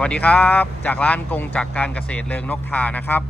สวัสดีครับ จากร้านกงจากการเกษตรเริงนกทานะครับ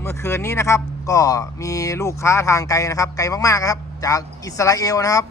เมื่อคืนนี้นะครับก็มีลูกค้าทางไกลนะครับไกลมากๆครับ จากอิสราเอลนะครับ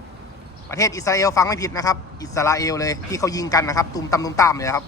ประเทศอิสราเอลฟังไม่ผิดนะครับ อิสราเอลเลยที่เขายิงกันนะครับ ตุมตำตุมตามเลยครับ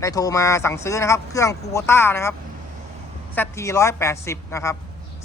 ได้โทรมาสั่งซื้อนะครับ เครื่องคูโบต้านะครับ ZT 180 นะครั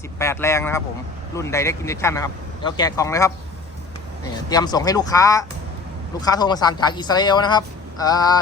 บ 18 แรงนะครับผมรุ่น Direct Injection นะครับเดี๋ยวแกะกล่องเลยครับนี่เตรียมส่งให้ลูกค้าลูกค้าโทรมาสั่งจากอิสราเอลนะครับ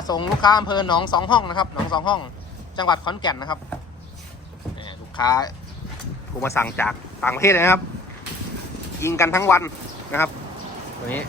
ส่งลูกค้าอำเภอหนองสองห้องนะครับหนองสองห้อง จังหวัดขอนแก่นนะครับลูกค้าโทรมาสั่งจากต่างประเทศเลยนะครับ ยิงกันทั้งวันนะครับ ตัวนี้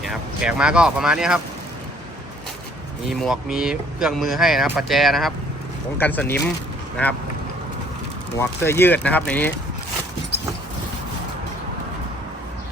นี่ครับแขกมาก็ประมาณนี้ครับ มีหมวกมีเครื่องมือให้นะครับประแจนะครับป้องกันสนิมนะครับ หมวกเสื้อยืดนะครับในนี้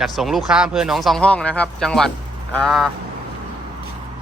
จัดส่งลูกค้าอำเภอหนองสองห้องนะครับ จังหวัดอ่า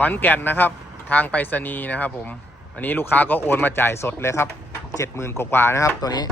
ขอนแก่นนะครับ ทางไปรษณีย์นะครับ ผม อันนี้ลูกค้าก็โอนมาจ่ายสดเลยครับเจ็ดหมื่นกว่านะครับ ตัวนี้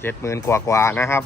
เจ็ดหมื่นกว่าๆนะครับ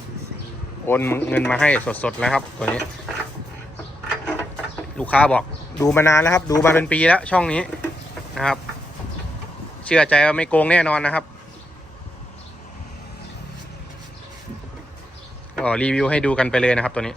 โอนเงินมาให้สดๆแล้วครับ ตัวนี้ ลูกค้าบอกดูมานานแล้วครับ ดูมาเป็นปีแล้วช่องนี้นะครับ เชื่อใจว่าไม่โกงแน่นอนนะครับก็รีวิวให้ดูกันไปเลยนะครับตัวนี้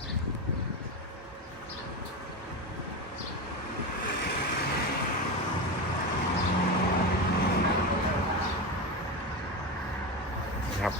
นะครับ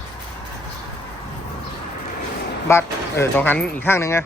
บัตรเออสองหันอีกข้างหนึ่งไง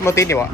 โมติดอยู่อะ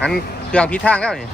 อันเครื่องพิดทางแล้วนี่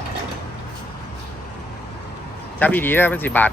จับอีดีได้เป็นสิบบาท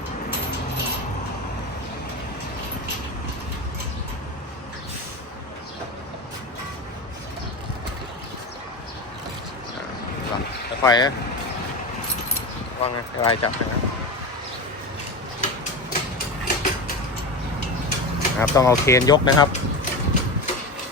อ่าค่อยๆนะว่างไงเดี๋ยวไอ้จับนะครับ นะครับ ต้องเอาเคนยกนะครับ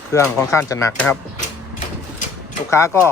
เครื่องค่อนข้างจะหนักนะครับ ลูกค้าก็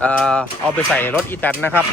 เอ่อเอาไปใส่รถอีแตนนะครับ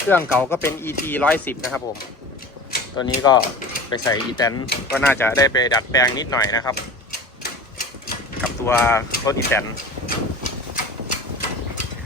เครื่องเก่าก็เป็น ET 110 นะครับผม ตัวนี้ก็ไปใส่อีแตนก็น่าจะได้ไปดัดแปลงนิดหน่อยนะครับ กับตัวรถอีแตน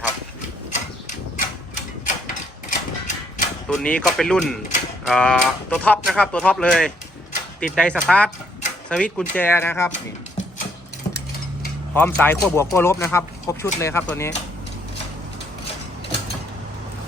ครับรุ่นนี้ก็เป็นรุ่นเอ่อตัวท็อปนะครับ ตัวท็อปเลย ติดไดสตาร์ทสวิตช์กุญแจนะครับนี่พร้อมสายขั้วบวกขั้วลบนะครับ ครบชุดเลยครับตัวนี้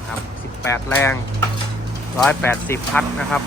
ครับ 18 แรง 180 พัดนะครับ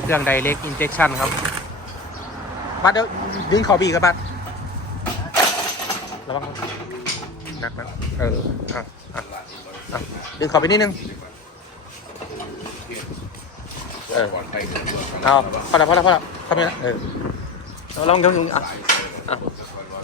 เครื่องไดเ c กอินเจ t ชันครับ บัตรเดี๋ยวดึงขอบีกับบัตรระวังหนักนะเอออะอะอะดึงขอไปนิดนึง เออปลอดภัยเอาพอแล้วพอแล้วพอแล้วเข้าไปแล้วเออเราลองยกยกอะอะ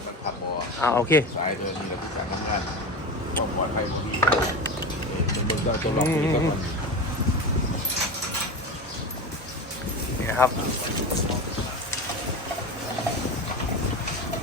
มันขับบ่ออ่าโอเคสายตัวนี้เราสั่งทำงานความปลอดภัยบ่มีมันเบิ่งได้ตัวล็อกนี้ก็มันนี่นะครับ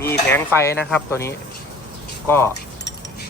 มีแผงไฟนะครับตัวนี้ ก็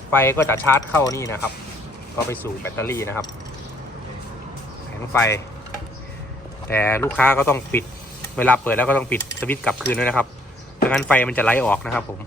ไฟก็จะชาร์จเข้านี่นะครับ ก็ไปสู่แบตเตอรี่นะครับแผงไฟ แต่ลูกค้าก็ต้องปิด เวลาเปิดแล้วก็ต้องปิดสวิตช์กลับคืนด้วยนะครับไม่งั้นไฟมันจะไหลออกนะครับ ผม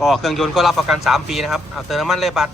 ก็เครื่องยนต์ก็รับประกัน 3 ปีนะครับเอาเติมน้ำมันเลยบัตร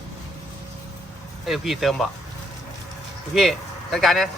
เอ้ยพี่เติมบ่พี่จัดการเนี่ย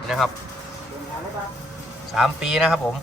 นี่นะครับสามปีนะครับผม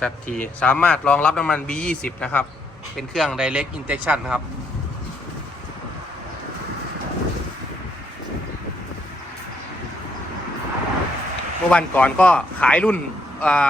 สักทีสามารถรองรับน้ำมัน B20 นะครับ เป็นเครื่อง Direct Injection นะครับ เมื่อวันก่อนก็ขายรุ่น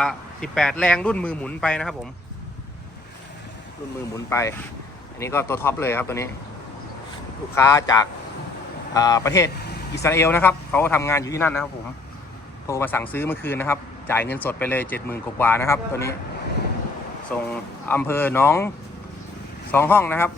18 แรงรุ่นมือหมุนไปนะครับผม รุ่นมือหมุนไป อันนี้ก็ตัวท็อปเลยครับตัวนี้ ลูกค้าจากาประเทศอิสราเอลนะครับ เขาทำงานอยู่ที่นั่นนะครับผมโทรมาสั่งซื้อเมื่อคืนนะครับ จ่ายเงินสดไปเลยเจ็ดหมื่นกว่านะครับ ตัวนี้ส่งอำเภอหนอง สองห้องนะครับ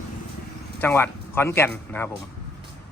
จังหวัดขอนแก่นนะครับผม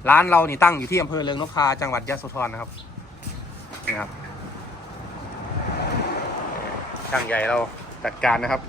ร้านเรานี่ตั้งอยู่ที่อำเภอเรืองนกทาจังหวัดยะโสธรนะครับนะครับช่างใหญ่เราจัดการนะครับ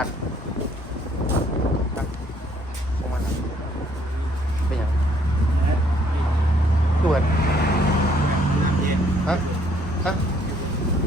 านครับของมันอะเป็นยังด่วนฮะฮะ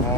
อ๋อ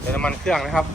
เดี๋ยว น้ำมันเครื่องนะครับ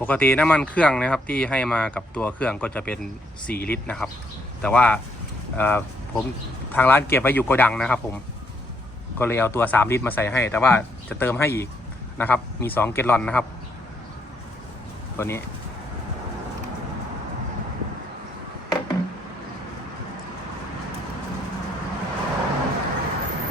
ปกติน้ำมันเครื่องนะครับที่ให้มากับตัวเครื่องก็จะเป็น 4 ลิตรนะครับ แต่ว่าผมทางร้านเก็บไว้อยู่โกดังนะครับผม ก็เลยเอาตัว 3 ลิตรมาใส่ให้ แต่ว่าจะเติมให้อีกนะครับ มี 2 เกลลอนนะครับ ตัวนี้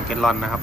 เกลลอนนะครับ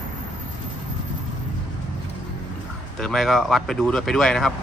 เติมไม่ก็วัดไปดูด้วยไปด้วยนะครับ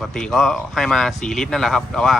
ปกติก็ให้มา 4 ลิตรนั่นแหละครับ แต่ว่า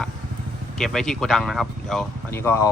เก็บไว้ที่โกดังนะครับ เดี๋ยวอันนี้ก็เอา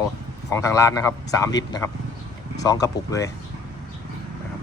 ของทางร้านนะครับ 3 ลิตรนะครับ 2 กระปุกเลยนะครับ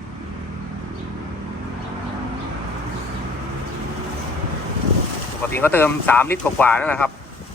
ปกติก็เติม 3 ลิตรกว่าๆนั่นแหละครับ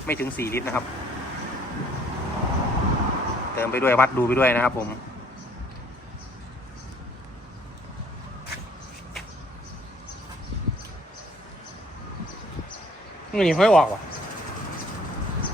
ไม่ถึง 4 ลิตรนะครับ เติมไปด้วยวัดดูไปด้วยนะครับผม นี่หวยออกว่ะ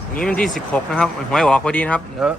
อันนี้มันที่สิบหกนะครับหวยออกพอดีนะครับ เดี๋ยว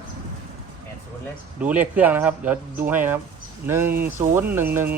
แปดศูนย์เลยดูเลขเครื่องนะครับ เดี๋ยวดูให้นะครับหนึ่งศูนย์หนึ่งหนึ่ง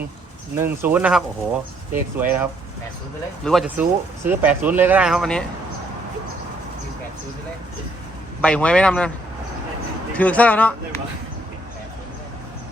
หนึ่งศูนย์นะครับ โอ้โห เลขสวยนะครับแปดศูนย์ไปเลย หรือว่าจะซื้อซื้อแปดศูนย์เลยก็ได้ครับวันนี้ยิงแปดศูนย์ไปเลย ใบหวยไว้นำนะถือซะแล้วเนาะแปดศูนย์ไปเลย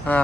อ่า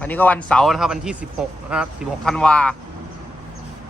อันนี้ก็วันเสาร์นะครับ วันที่สิบหกนะครับสิบหกธันวา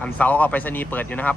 อันเสาร์ก็ไปรษณีย์เปิดอยู่นะครับ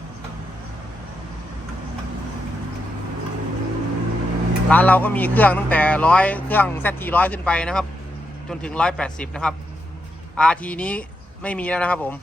ร้านเราก็มีเครื่องตั้งแต่ร้อยเครื่อง ZT ร้อยขึ้นไปนะครับ จนถึงร้อยแปดสิบนะครับ RT นี้ไม่มีแล้วนะครับผม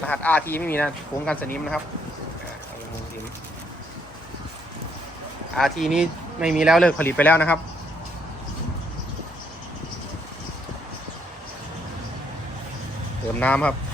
รหัส RT ไม่มีนะโค้งกันสนิมนะครับอาเอาโค้งสนิม RT นี้ไม่มีแล้วเลิกผลิตไปแล้วนะครับเติมน้ำครับ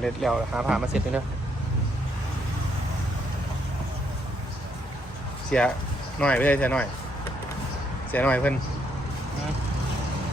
เอาเดี๋ยวเดี๋ยวหาผ่ามาเสร็จเลยเนอะเสียหน่อยไม่ได้เสียหน่อย เสียหน่อยเพิ่น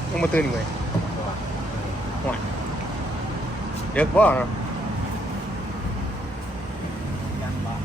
ต้องมาตื่นอีกเลยห่วยเด็กบ่เนาะ ยังบอก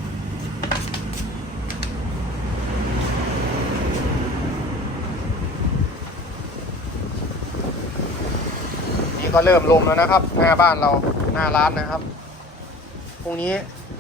นี่ ก็เริ่มลมแล้วนะครับ หน้าบ้านเราหน้าร้านนะครับพรุ่งนี้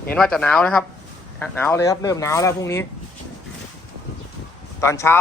เห็นว่าจะหนาวนะครับหนาวเลยครับเริ่มหนาวแล้วพรุ่งนี้ ตอนเช้า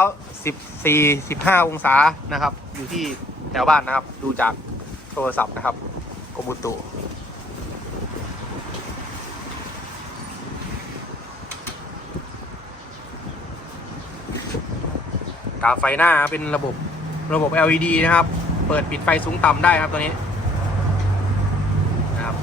14 15 องศานะครับ อยู่ที่แถวบ้านนะครับ ดูจากโทรศัพท์นะครับกรมอุตุกาไฟหน้าเป็นระบบระบบ LED นะครับ เปิดปิดไฟสูงต่ำได้ครับตัวนี้นะครับ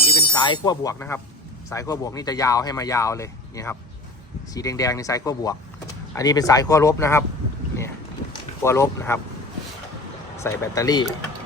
นนี้เป็นสายขั้วบวกนะครับ สายขั้วบวกนี่จะยาวให้มายาวเลยนี่ครับ สีแดงๆนี่สายขั้วบวก อันนี้เป็นสายขั้วลบนะครับเนี่ยขั้วลบนะครับ ใส่แบตเตอรี่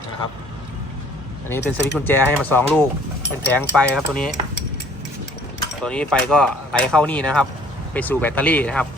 นะครับ อันนี้เป็นสวิตช์กุญแจให้มาสองลูก เป็นแผงไฟครับตัวนี้ ตัวนี้ไฟก็ไหลเข้านี่นะครับ ไปสู่แบตเตอรี่นะครับ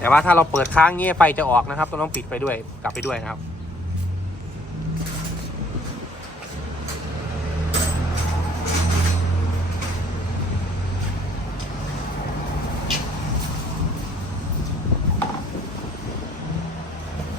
แต่ว่าถ้าเราเปิดค้างเงี้ยไฟจะออกนะครับต้องปิดไปด้วยกลับไปด้วยนะครับ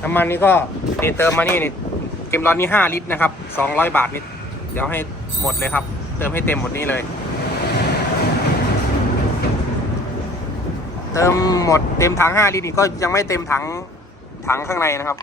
น้ำมันนี่ก็นี่เติมมานี่นี่เกมร้อนนี่ห้าลิตรนะครับสองร้อยบาทนี่เดี๋ยวให้หมดเลยครับ เติมให้เต็มหมดนี่เลย ติมหมดเต็มถัง5ลิตรก็ยังไม่เต็มถังถังข้างในนะครับ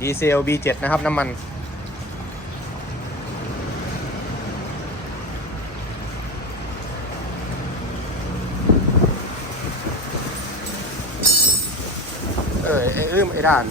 ดีเซล B7 นะครับน้ำมัน เออไอ้อื้มไอ้ด่าน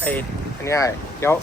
ไอ้อันนี้ไอ้เดี๋ยว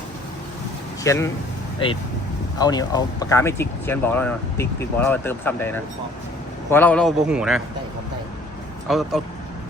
เขียนไอ้เอานี่เอาปากกาไม่จิกเขียนบอกเราเนาะติ๊กติ๊กบอกเราว่าเติมซ้ำใดนะเพราะเราเราโบหูนะได้ทำได้เอาเอา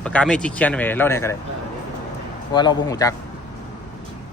ปากกาไม่จิกเขียนไว้เล่าในกันเลยเออเพราะว่าเราโบหูจัก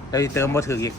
เราสิเติมบ่ถืออีก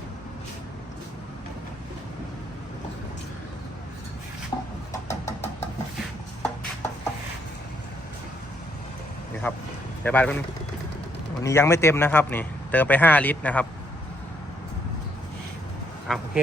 นี่ครับเดี๋ยวบาทกันง วันนี้ยังไม่เต็มนะครับนี่ เติมไปห้าลิตรนะครับอะโอเค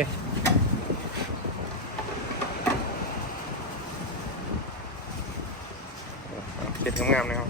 เด็ดงามๆนะครับ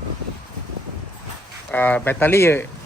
เอ่อแบตเตอรี่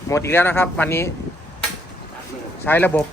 หมดอีกแล้วนะครับ วันนี้ใช้ระบบ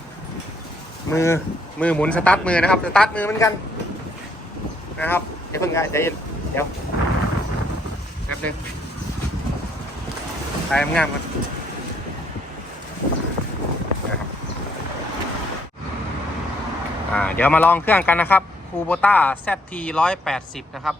มือมือหมุนสตาร์ทมือนะครับสตาร์ทมือเหมือนกันนะครับเดี๋ยวเพิ่งใจเย็นเดี๋ยวแป๊บนึง ถ่ายงามๆกันนะครับเดี๋ยวมาลองเครื่องกันนะครับคูโบต้า ZT 180 นะครับ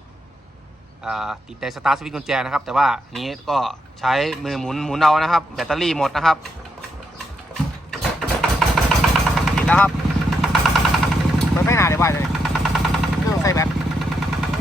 ติดในสตาร์ทสวิตช์กุญแจนะครับ แต่ว่านี้ก็ใช้มือหมุนหมุนเอานะครับ แบตเตอรี่หมดนะครับ ติดแล้วครับเปิดไฟหน้าเดี๋ยวไปเลยไม่ต้องใส่แบต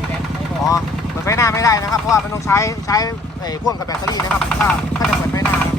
แบตไม่พ อ๋ อ อเปิด ไม่ได้นะครับ เพราะว่ามันต้องใช้ใช้ไอ้พ่วงกับแบตเตอรี่นะครับ ถ้าถ้าจะเปิดไฟหน้านะครับ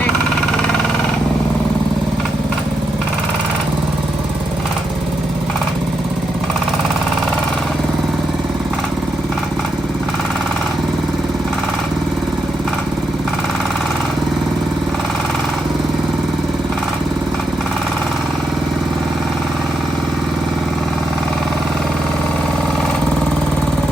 นี่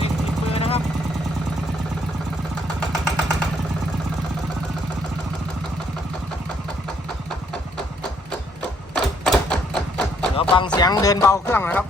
อีกติดมือนะครับ เดี๋ยวฟังเสียงเดินเบาเครื่องนะครับ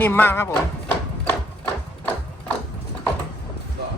นิ่มมากครับผม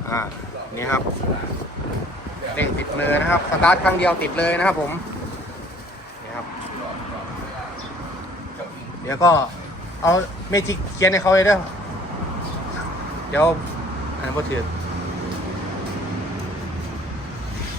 อ่านี่ครับเร่งติดมือนะครับสตาร์ทครั้งเดียวติดเลยนะครับผมนี่ครับ เดี๋ยวก็เอาเมจิกเขียนให้เขาเลยเด้อเดี๋ยวอันนั้นพอถือ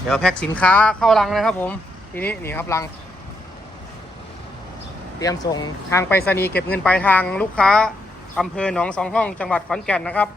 เดี๋ยวแพ็คสินค้าเข้ารังนะครับผม ทีนี้นี่ครับรัง เตรียมส่งทางไปรษณีย์เก็บเงินปลายทางลูกค้าอำเภอหนองสองห้องจังหวัดขอนแก่นนะครับ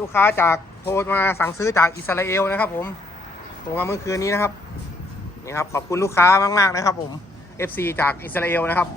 ลูกค้าจากโทรมาสั่งซื้อจากอิสราเอลนะครับ ผมโทรมาเมื่อคืนนี้นะครับนี่ครับขอบคุณลูกค้ามากๆนะครับ ผม FC จากอิสราเอลนะครับ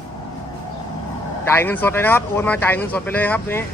จ่ายเงินสดเลยนะครับโอนมาจ่ายเงินสดไปเลยครับนี้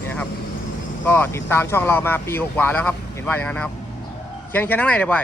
เนี่ยครับ ก็ติดตามช่องเรามาปีกว่าแล้วครับ เห็นว่าอย่างนั้นนะครับ ขียนเขียนข้างในเดี๋ยวไป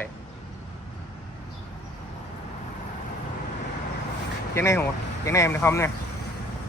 เขียนในหัวเขียนในในคอมเนี่ย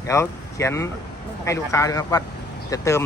เดี๋ยวเขียนให้ลูกค้าดูครับว่าจะเติม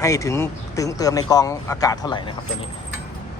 ให้ถึงตึงเติมในกองอากาศเท่าไหร่นะครับตัวนี้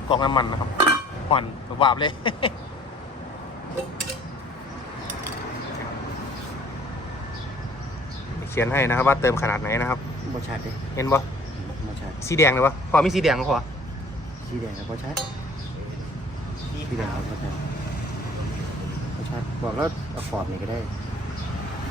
กองน้ำมันนะครับผ่อนบาบๆเลยเขียนให้นะครับว่าเติมขนาดไหนนะครับบ่ชัดดิเห็นปะบ่ชัดสีแดงเลยวะพอมีสีแดงก็พอ สีแดงกับบ่ชัดสีแดงกับบ่ชัดบ่ชัดบอกแล้วเอาขอบนี่ก็ได้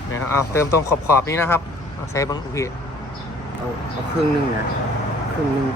นะครับเอาเติมตรงขอบขอบๆนี้นะครับเอาใช้บังอุพี่เอาเอาครึ่งหนึงนะครึ่งหนึง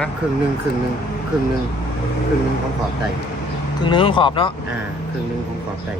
นะครึ่งหนึงครึ่งหนึงครึ่งหนึงครึ่งหนึงของขอบไตครึ่งหนึงของขอบเนาะอ่าครึ่งหนึงของขอบไต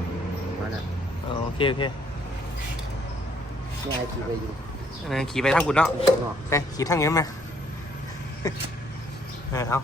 มาละเออโอเคโอเคนี่ไอ้ที่ไปอยู่อันนั้นขี่ไปทางกุดเนาะข้างนอกใช่ขี่ทางนี้ไหมเออเอา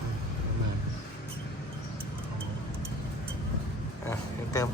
อะ เติม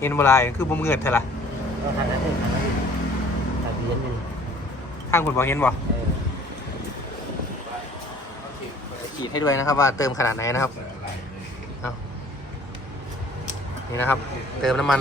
เห็นบลายคือบ่มืดเท่าไหร่ก็ทางนั้นเองทางนั้นทางเรียนนี่ทางคุณบอกเห็นบ่เออขีดให้ด้วยนะครับว่าเติมขนาดไหนนะครับเอานี่นะครับ เติมน้ำมัน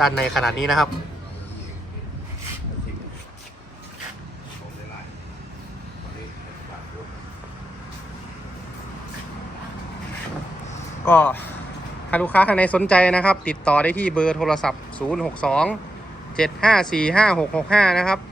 ด้านในขนาดนี้นะครับก็ ลูกค้าท่านใดสนใจนะครับ ติดต่อได้ที่เบอร์โทรศัพท์ 0627545665 นะครับ 062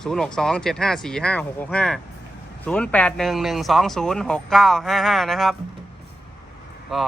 7545 665 0811206955 นะครับ ก็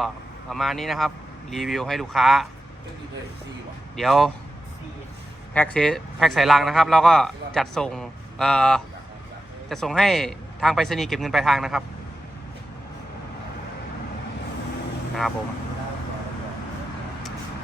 ประมาณนี้นะครับ รีวิวให้ลูกค้า เดี๋ยวแพ็กเซแพ็กใส่ลังนะครับ แล้วก็จัดส่งเอ่อจะส่งให้ทางไปรษณีย์เก็บเงินปลายทางนะครับ นะครับผม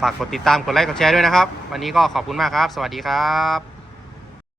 ฝากกดติดตามกดไลค์กดแชร์ด้วยนะครับ วันนี้ก็ขอบคุณมากครับ สวัสดีครับ